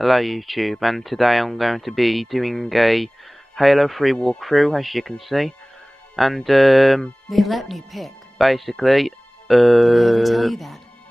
Hello YouTube, and today I'm going to be doing a Halo 3 walkthrough, as you can see. And, um, They let me pick. basically, uh,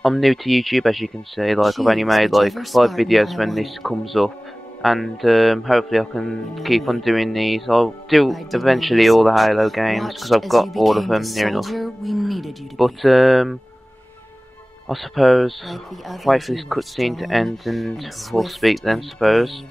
I'm new to YouTube, as you can see. Like, I've only made like five videos when this comes up. And, um, hopefully I can keep on doing these. I'll do I did my eventually all the. Halo games, because I've got all of them the near enough. soldier We needed you to But, um, I suppose, Like the others, wait for this cutscene to end and and we'll speak then, suppose.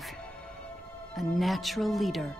A natural leader.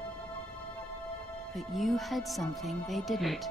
But you had something they didn't.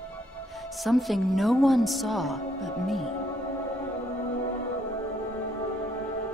Something no one saw but me.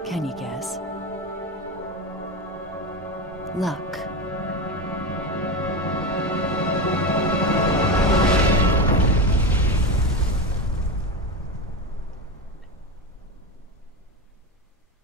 Can you guess? Luck.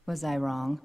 Was I wrong?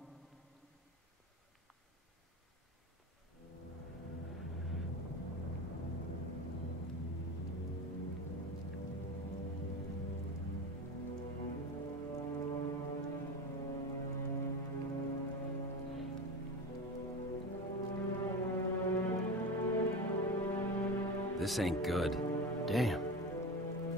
This ain't good. Damn.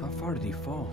How far did he fall?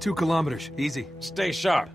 Two kilometers, easy. Stay sharp.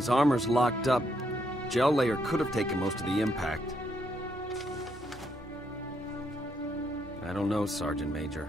His armor's locked up. Gel layer could have taken most of the impact. I don't know, Sergeant Major.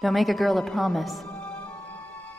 Don't make a girl a promise.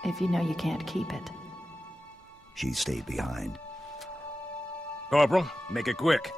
If you know you can't keep it. She stayed behind. Corporal, make it quick.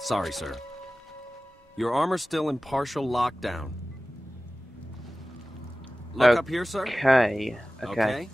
Sorry, sir. Your armor's still in partial lockdown. Look up here, sir. Okay, okay. Okay.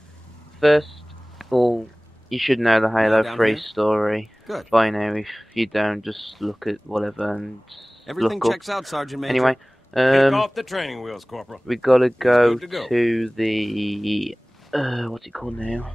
First of all, you should know the Halo down 3 here? story Good. by now. If you don't, just look at whatever and Everything look checks up. out, Sergeant Major. Anyway, Kick um, off the training wheels, Corporal. we gotta go, to go. to the uh, what's it called now?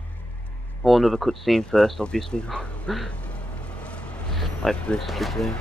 Or another cutscene first, obviously. Wait for this to do.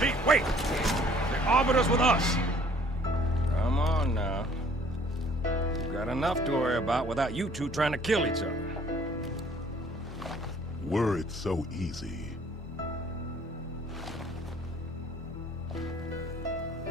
Chief, wait! The Arbiter's with us! Come on now. We've got enough to worry about without you two trying to kill each other. Were it so easy.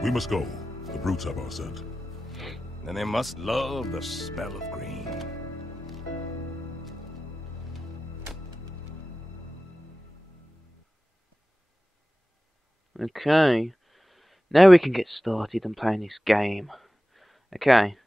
We must go. The brutes have our scent. And they must love the smell of green. Okay. Now we can get started and playing this game. Okay.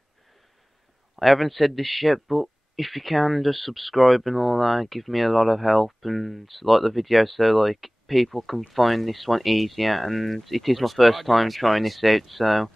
I haven't said this yet, but if you can, just subscribe and all that. Give me a lot of help and like the video so like people can find this one easier. And it is my first time trying this out, so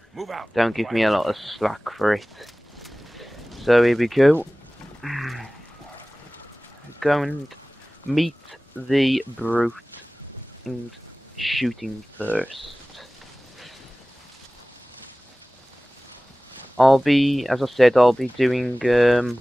don't give me a lot of slack for it. So here we go. Go and meet the brute and shooting first. I'll be, as I said, I'll be doing, um,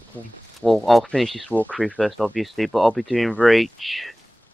well, I'll finish this walkthrough first, obviously, but I'll be doing Reach,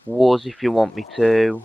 Wars if you want me to,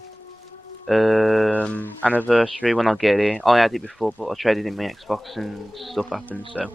um, Anniversary when I get it. I had it before, but I traded in my Xbox and stuff happened, so,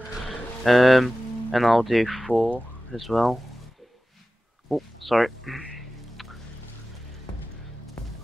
um, and I'll do 4 as well. Oh, sorry.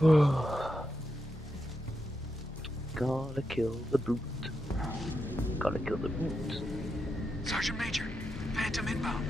Gotta kill the brute. Gotta kill the brute. Sergeant Major, Phantom inbound.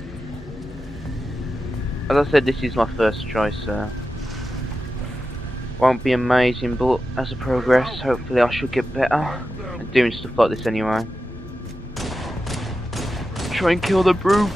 As I said, this is my first choice, so Won't be amazing, but as I progress, hopefully I should get better at doing stuff like this anyway. Try and kill the brute.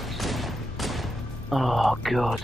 Oh god.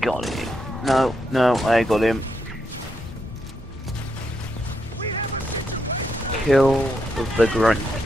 Got him. No, no, I got him. Kill the grunt.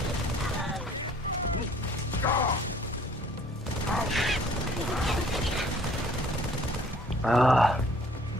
Ah.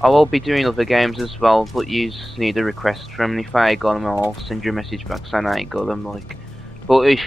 I will be doing other games as well, but you need a request from me. If I got them, I'll send you a message back saying I got them. Like, but if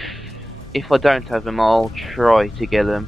if I don't have them, I'll try to get them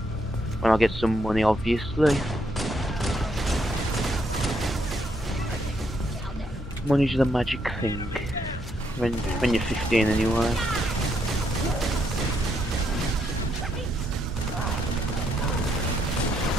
when I get some money, obviously. Money's the magic thing when when you're 15 anyway.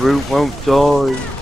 Root won't die.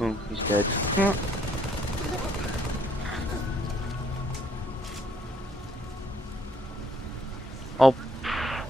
Oh, he's dead. Oh,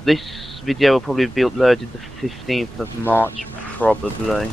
this video will probably be uploaded the 15th of March, probably.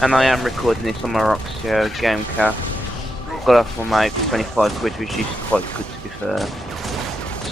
And I am recording this on my Roxio Gamecast. Got off my mate for 25 quid, which is quite good to be fair.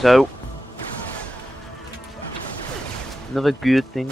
So, another good thing.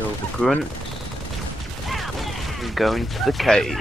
Kill the grunts. And go into the cave.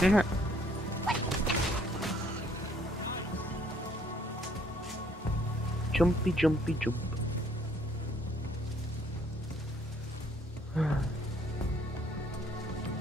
jumpy, jumpy, jump.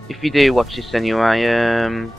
if you do watch this anyway, um,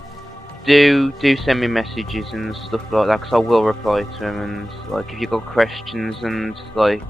do do send me messages and stuff like that, because I will reply to them. And like, if you got questions and like,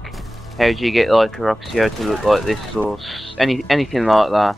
how do you get like a Roxio to look like this or any anything like that,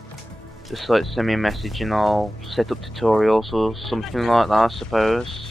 just like send me a message and I'll set up tutorials or something like that, I suppose.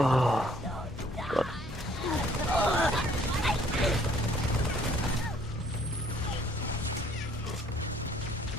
Oh,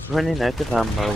Running out of ammo.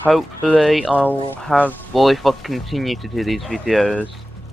Hopefully I'll have, well if I continue to do these videos,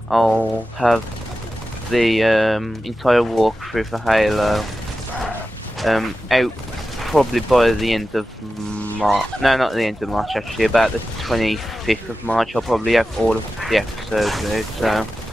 I'll have the um, entire walkthrough for Halo um, out probably by the end of March. No, not the end of March actually, about the 25th of March I'll probably have all of the episodes out, so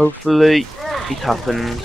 hopefully it happens.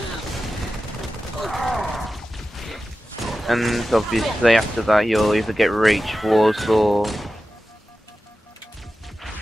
And obviously after that you'll either get Reach Wars or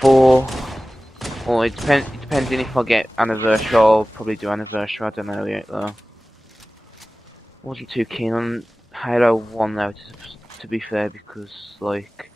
4 or it depends depending if I get Anniversary I'll probably do Anniversary, I don't know yet though. Wasn't too keen on Halo 1 though to, to be fair because like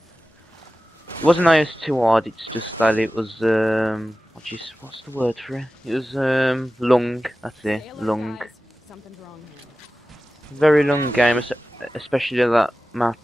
it wasn't iOS too hard, it's just that it was um what is what's the word for it? It was um long, that's it, long. Something's wrong here. Very long game, especially that map,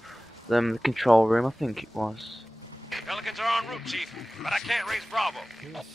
um, the control room, I think it was. Pelicans are en route, Chief, but I can't raise Bravo.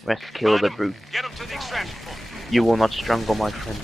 Let's kill the brute. Get them to the extraction point. You will not strangle my friend.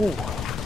Ooh.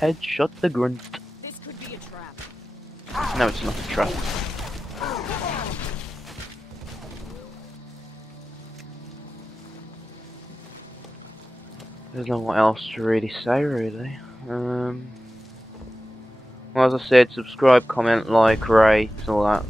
Headshot the grunt. This could be a trap. No, it's not a trap. There's not what else to really say, really. Um, well, as I said, subscribe, comment, like, rate, all that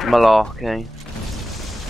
malarkey.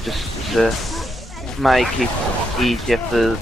Just to make it easier for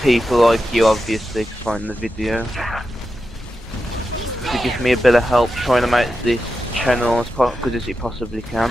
people like you, obviously, to find the video. To give me a bit of help trying to make this channel as good as it possibly can.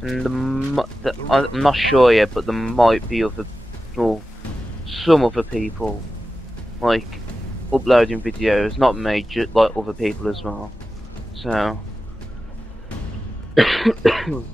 And the, the, I'm not sure yet, but there might be other, or some other people, like uploading videos, not me, just like other people as well. So,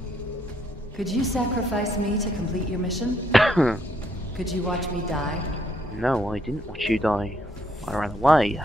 Could you sacrifice me to complete your mission? Could you watch me die? No, I didn't watch you die. I ran away.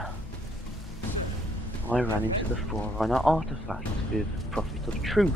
I ran into the Forerunner artifact with Prophet of Truth.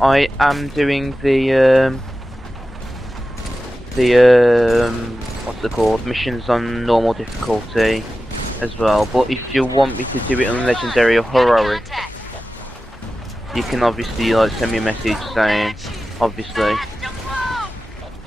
I am doing the um, the um, what's it called missions on normal difficulty as well. But if you want me to do it on legendary or heroic, you can obviously like send me a message saying, obviously,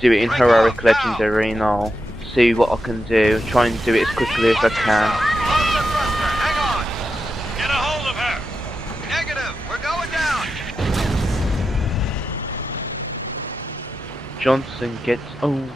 do it in heroic legendary, and I'll see what I can do. Try and do it as quickly as I can. Hang on! Get a hold of her! Negative! We're going down! Johnson gets owned,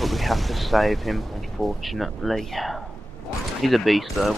but we have to save him, unfortunately. He's a beast, though.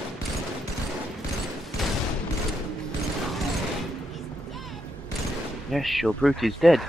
Yes, sure, Brute is dead.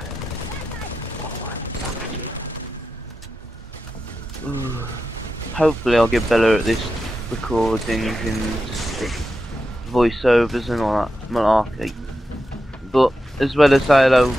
Hopefully I'll get better at this recording and voiceovers and all that malarkey. But as well as Halo,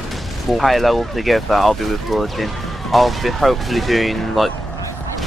well, Halo altogether, I'll be recording. I'll be hopefully doing like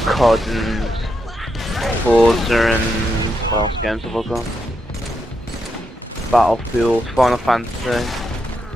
COD and Forza and what else games have I got? Battlefield, Final Fantasy.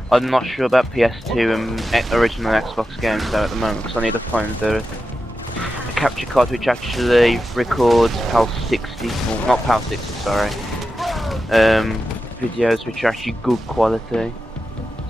I'm not sure about PS2 and original Xbox games though at the moment because I need to find the a capture card which actually records PAL 60, well, not PAL 60, sorry. Um, videos which are actually good quality.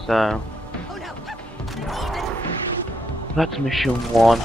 So that's mission one.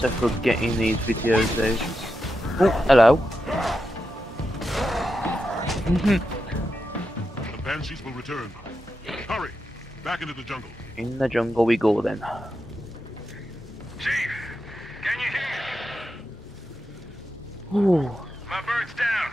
So for getting these videos. Oh, hello. The return. Hurry! Back into the jungle. In the jungle we go then. Chief, can you hear? Ooh. My bird's down.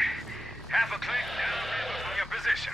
Half a click downriver from your position.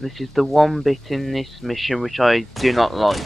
This is the one bit in this mission which I do not like,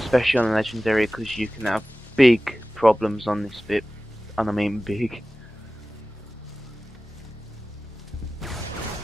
especially on Legendary, because you can have big problems on this bit, and I mean big.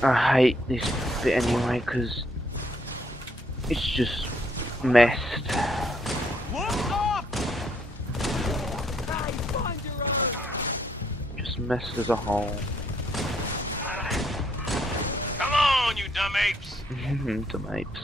I hate this bit anyway, because it's just messed. Just messed as a whole. Come on, you dumb apes. Dumb apes.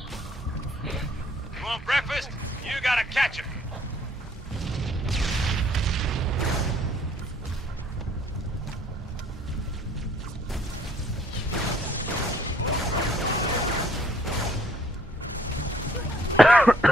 You want breakfast? You gotta catch 'em.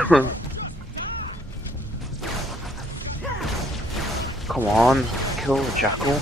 Come on, kill the jackal.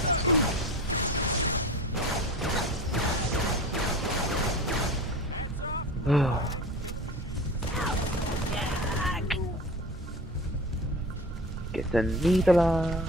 Get the needler.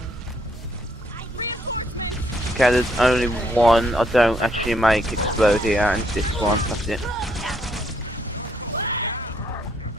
Okay, there's only one I don't actually make explode here, and it's this one, that's it.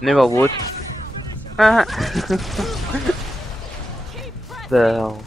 Knew I would. the hell.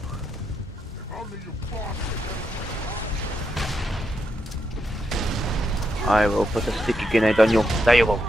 I will put a sticky grenade on you. There you go.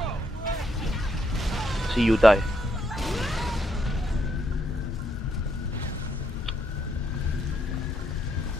See you die.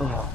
Oh.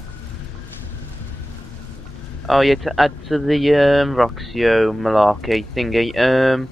Oh yeah, to add to the um, Roxio malarkey thingy, um,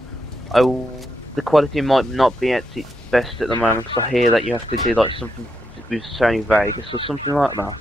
I w- the quality might not be at its best at the moment because I hear that you have to do like something with Sony Vegas or something like that,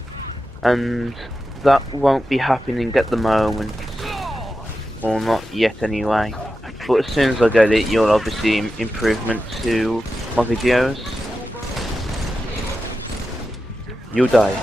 and that won't be happening at the moment, or not yet anyway. But as soon as I get it, you'll obviously im- improvement to my videos. You'll die.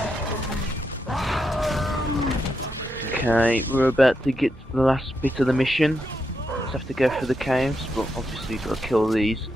Okay, we're about to get to the last bit of the mission have to go through the caves, but obviously you've got to kill these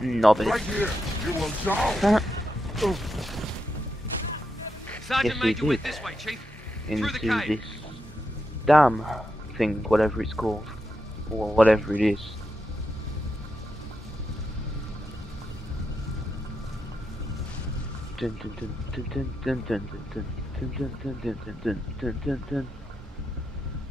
nobbys. Right here, you will die. Sergeant yes, we did. This way, Chief. Into this dam thing, whatever it's called, or whatever it is.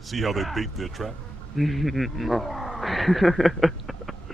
See how they bait their trap? Dun. No.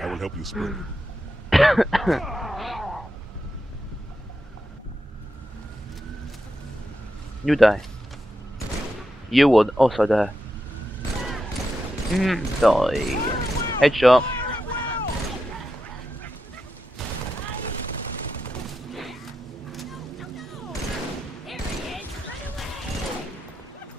I will help you spread it. you die. You would also there. Mm, die. Headshot.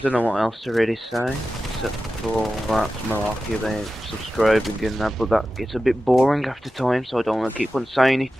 Don't know what else to really say, except for that malarkey about subscribing and that, but that gets a bit boring after time, so I don't want to keep on saying it.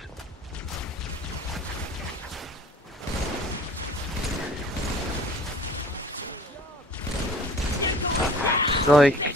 Like,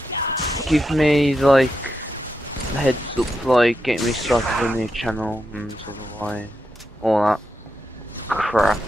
give me like heads up, like getting me started on a new channel and like all that crap.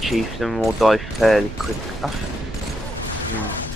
Chieftain will die fairly quick. Ah, hmm.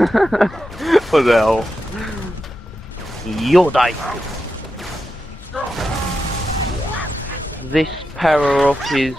what the hell? You'll die. This power up is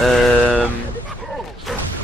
um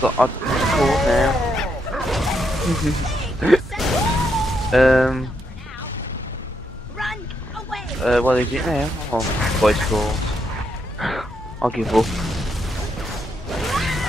got it called now? um uh, what is it now? Oh, voice calls. I'll give up.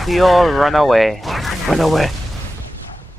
You all run away. Run away.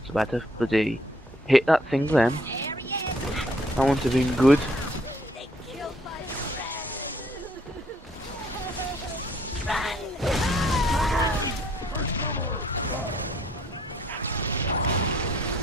It's about to bloody hit that thing then. That wouldn't have been good.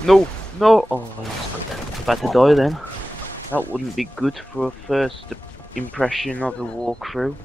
No, no. Oh, about to die then. That wouldn't be good for a first impression of a walkthrough.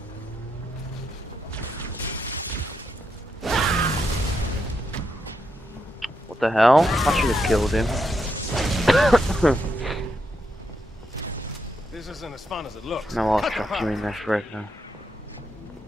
What the hell? I should have killed him. this isn't as fun as it looks. Now I'll trap you in there forever.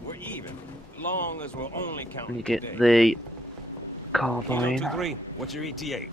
We're even, long as we're only counting you get the carbine. Two, three. What's your ETA?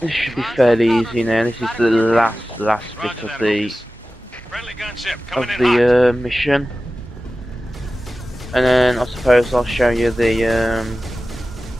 This should be fairly easy now. This is the last, last bit of the of the uh, mission. And then I suppose I'll show you the um,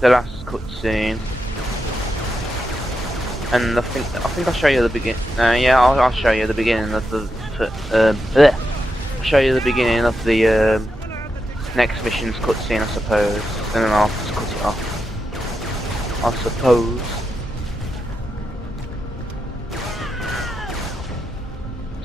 the last cutscene. And I think I think I'll show you the begin. Uh, yeah, I'll, I'll show you the beginning of the. Um, bleh. I'll show you the beginning of the um, next mission's cutscene, I suppose. And then I'll just cut it off. I suppose.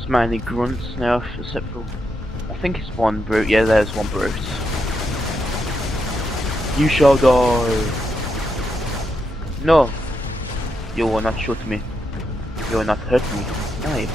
It's mainly grunts now, except for I think it's one brute. Yeah, there's one brute. You shall die. No, you will not shoot me. You will not hurt me. No.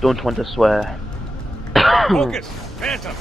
Don't want to swear. Focus! Phantom!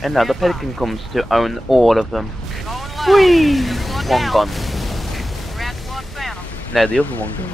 And now the pelican comes to own all of them. Whee! One gone. Now the other one goes.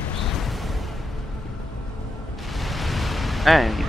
And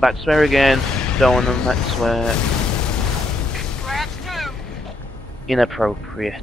back swear again. Don't want them back swear. Inappropriate.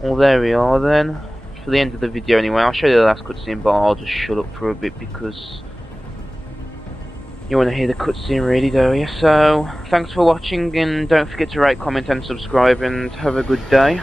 Well, there we are then. For the end of the video anyway, I'll show you the last cutscene, but I'll just shut up for a bit because you want to hear the cutscene really, do you? So, thanks for watching and don't forget to rate, comment and subscribe and have a good day.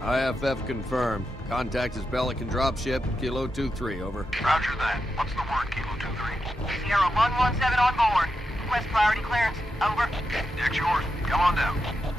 IFF confirmed. Contact is Pelican dropship, Kilo 23, over. Roger that. What's the word, Kilo 2-3? Sierra 117 on board. Priority clearance. Over. Deck's yours. Come on down.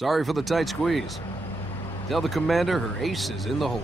Sorry for the tight squeeze. Tell the commander her ace is in the hole.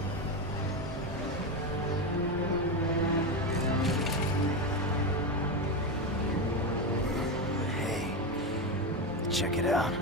Hey, check it out.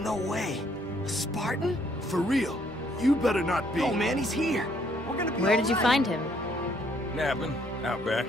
No way. A Spartan? For real. You better not be. Oh man, he's here. We're gonna be Where did right. you find him? Napping. Out back.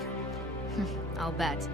I'll bet.